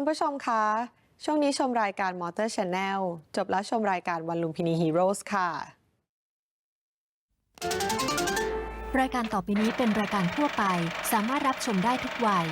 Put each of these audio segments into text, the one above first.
คุณผู้ชมคะ ช่วงนี้ชมรายการ Motor Channel จบแล้วชมรายการวันลุมพินีฮีโร่ค่ะ รายการต่อไปนี้เป็นรายการทั่วไป สามารถรับชมได้ทุกวัย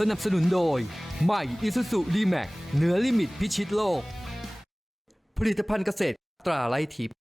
สนับสนุนโดย ใหม่อิซุดีแมกเหนือลิมิตพิชิตโลก ผลิตภัณฑ์เกษตรตราไลทิพย์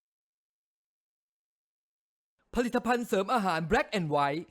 ผลิตภัณฑ์เสริมอาหาร Black and White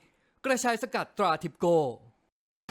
กระชายสกัดตราทิปโก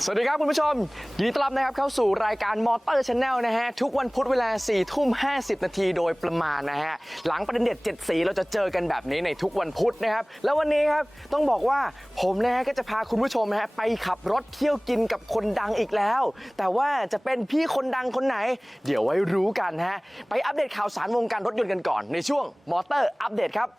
สวัสดีครับคุณผู้ชม ยินดีต้อนรับนะครับเข้าสู่รายการมอเตอร์ช n แนลนะฮะ ทุกวันพุธเวลา4ี่ทุ่ม50นาทีโดยประมาณนะฮะ หลังประเด็นเด็ด 7 สีเราจะเจอกันแบบนี้ในทุกวันพุธนะครับ แล้ววันนี้ครับ ต้องบอกว่าผมนะฮะก็จะพาคุณผู้ชมนะฮะไปขับรถเที่ยวกินกับคนดังอีกแล้ว แต่ว่าจะเป็นพี่คนดังคนไหน เดี๋ยวไว้รู้กันฮะไปอัปเดตข่าวสารวงการรถยนต์กันก่อนในช่วงมอเตอร์อัปเดตครับ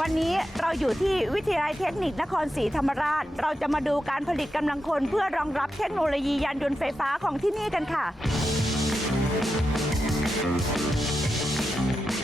วันนี้เราอยู่ที่วิทยาลัยเทคนิคนครศรีธรรมราช เราจะมาดูการผลิตกำลังคนเพื่อรองรับเทคโนโลยียานยนต์ไฟฟ้าของที่นี่กันค่ะ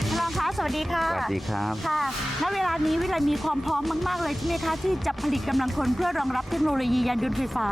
ท่านรองคะสวัสดีค่ะสวัสดีครับ ค่ะ ณ เวลานี้วิทยาลัยมีความพร้อมมาก ๆ เลยใช่ไหมคะที่จะผลิตกำลังคนเพื่อรองรับเทคโนโลยียานยนต์ไฟฟ้า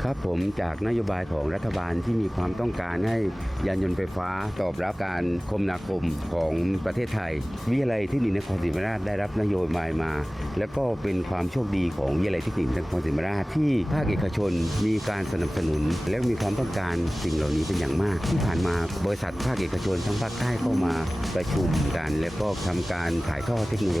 ครับผมจากนโยบายของรัฐบาลที่มีความต้องการให้ยานยนต์ไฟฟ้าตอบรับการคมนาคมของประเทศไทย วิทยาลัยเทคนิคนครศรีธรรมราชได้รับนโยบายมา แล้วก็เป็นความโชคดีของวิทยาลัยเทคนิคนครศรีธรรมราชที่ภาคเอกชนมีการสนับสนุน และมีความต้องการสิ่งเหล่านี้เป็นอย่างมาก ที่ผ่านมาบริษัทภาคเอกชนทั้งภาคใต้เข้ามาประชุมกัน แล้วก็ทำการถ่ายทอดเทคโนโล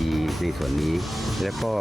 ยีในส่วนนี้ แล้วก็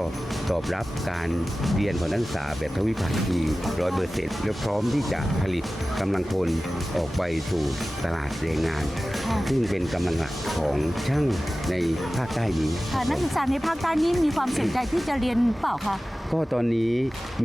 ตอบรับการเรียนของนักศึกษาแบบทวิภาคีร้อยเปอร์เซ็นต์และพร้อมที่จะผลิตกำลังคนออกไปสู่ตลาดแรงงานค่ะซึ่งเป็นกำลังหลักของช่างในภาคใต้นี้ ค่ะนักศึกษาในภาคใต้นี้มีความสนใจที่จะเรียนเปล่าคะ ก็ตอนนี้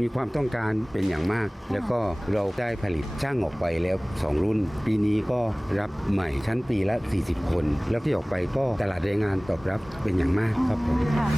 มีความต้องการเป็นอย่างมาก แล้วก็เราได้ผลิตช่างออกไปแล้ว 2 รุ่น ปีนี้ก็รับใหม่ชั้นปีละ 40 คน แล้วที่ออกไปก็ตลาดแรงงานตอบรับเป็นอย่างมากครับผมค่ะ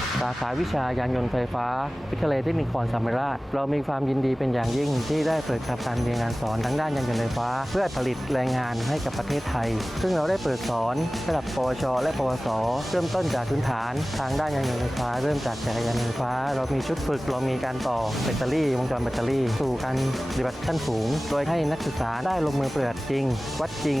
สาขาวิชายานยนต์ไฟฟ้าวิทยาลัยเทคนิคคอนศรีธรรมราชเรามีความยินดีเป็นอย่างยิ่งที่ได้เปิดทำการเรียนงานสอนทั้งด้านยานยนต์ไฟฟ้า เพื่อผลิตแรงงานให้กับประเทศไทย ซึ่งเราได้เปิดสอนระดับปวช และปวส เริ่มต้นจากพื้นฐาน ทางด้านยานยนต์ไฟฟ้า เริ่มจากจักรยานยนต์ไฟฟ้า เรามีชุดฝึกเรามีการต่อแบตเตอรี่ วงจรแบตเตอรี่ สู่การปฏิบัติขั้นสูง โดยให้นักศึกษาได้ลงมือเปฏิบัติจริง วัดจริง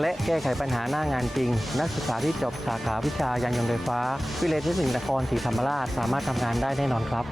และแก้ไขปัญหาหน้างานจริง นักศึกษาที่จบสาขาวิชายานยนต์ไฟฟ้า วิทยาลัยเทคนิคนครศรีธรรมราชสามารถทำงานได้แน่นอนครับ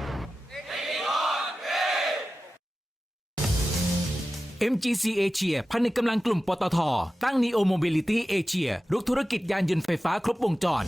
MGC Asia ผนึกกำลังกลุ่มปตท ตั้ง Neo Mobility Asia รุกธุรกิจยานยนต์ไฟฟ้าครบวงจร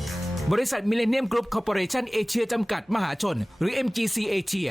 บริษัทมิเลเนียมกรุ๊ปคอร์ปอเรชันเอเชียจำกัดมหาชน หรือ MGC เอเชีย